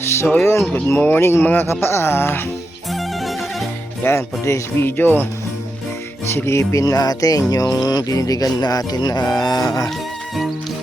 So yun, good morning mga kapaa. Yan, for this video, silipin natin yung diniligan natin na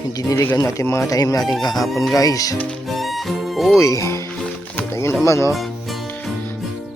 yung diniligan natin mga time natin kahapon guys. Uy, kita nyo naman oh.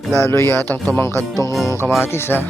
Lalo yatang tumangkad tong kamatis ha.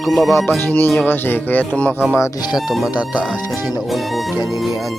Kung mapapansin ninyo kasi, kaya itong mga kamatis na to matataas kasi nauna ho tiyanim yan.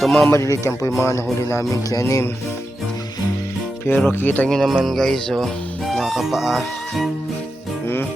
Itong mga maliliit yan po yung mga nahuli namin tiyanim. Pero kita nyo naman guys, oh, mga kapaa. Hmm?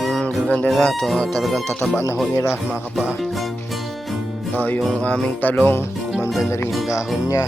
Hmm, gaganda na to. Talagang tataba na ho nila mga kapaa. Oh, yung aming talong, kumanda na rin dahon niya.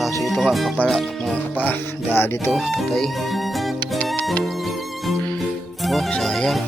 Kaso ito nga kapala, mga kapaa. Dali to, patay. Oh, sayang.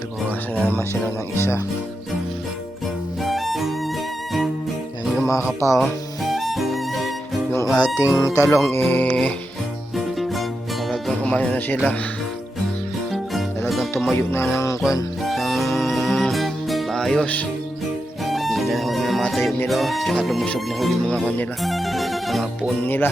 Nabawasan na naman sila ng isa. Mga kapa, oh. Yung ating talong, eh, talagang umano na sila. Talagang tumayo na ng kwan, ng maayos. Hindi na ho na mga tayo nila, oh. Tsaka lumusog na yung mga kwan nila, mga puon nila.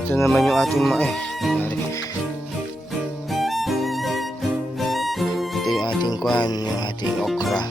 Ito naman yung ating ma... Eh, yung ating kwan, yung ating okra.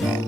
Yan.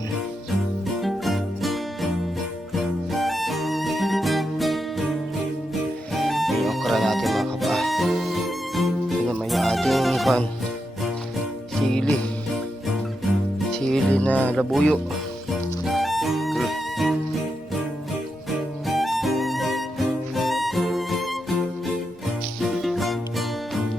Yung okra natin mga kapa. Ito naman yung ating kwan. Sili. Sili na labuyo.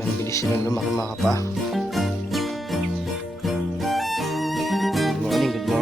Ang bilis silang lumaki mga kapa.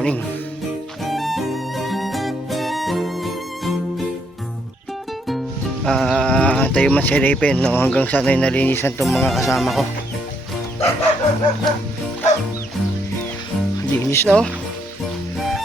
Morning. Ah, tayo man si Repen, no? Hanggang sana ay nalinisan tong mga kasama ko. Linis na, oh.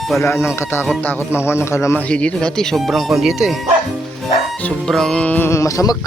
Wala nang katakot-takot makuha ng kalamansi dito. Dati, sobrang kon dito, eh. Sobrang masamag.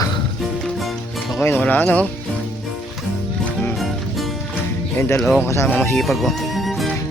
Okay, wala na, oh. Hmm. Yung dalawang kasama masipag, oh.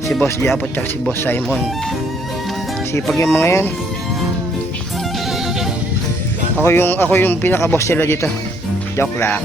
Si Boss Diapot at si Boss Simon. Sipag yung mga yan. Ako yung ako yung pinaka-boss nila dito. Joke lang.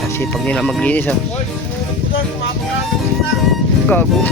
Ang Sipag nila maglinis, oh. Gago.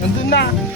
Nandun na.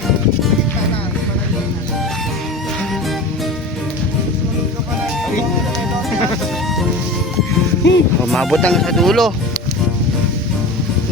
Umabot hanggang sa dulo.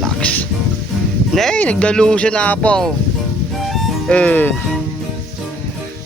Nax. Nay, nagdalusan na po. Eh.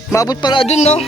Mabot pala dun, no?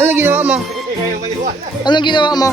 Anong ginawa mo? Anong ginawa mo?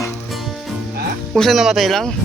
Ha? Usa namatay lang?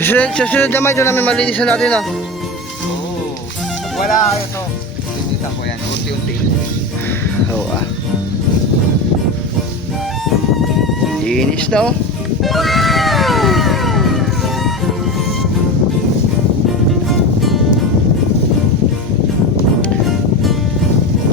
Susunod, susunod naman ito namin malinisan natin? Oo. Pag wala kayo to, linisan ko yan. Unti-unti. Oo, ah. Linis na, oh.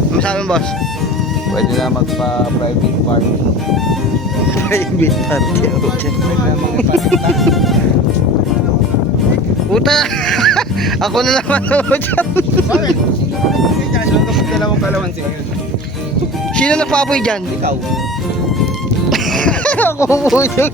Ano sabi mo, boss? Pwede na magpa-private party. Private party ako dyan. Pwede na magpa-private Puta! ako na naman ako dyan. Bakit? Sino? Sino nagpapoy dyan? Ikaw. Ako po yun.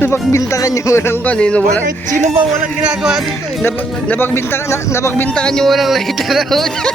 Napagbintangan niyo walang kanino walang Bakit? Sino ba walang ginagawa dito eh? nap, napagbintangan na, napagbintangan niyo walang lighter ako dyan.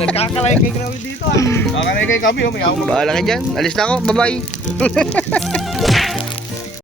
Nagkakalay kami dito ah. Kakalay kami, umiyaw mo. Bahala ka dyan. Alis na ako. Bye-bye.